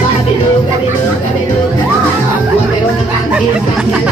Gabilu, gabilu, gabilu, gabilu, gabilu, gabilu,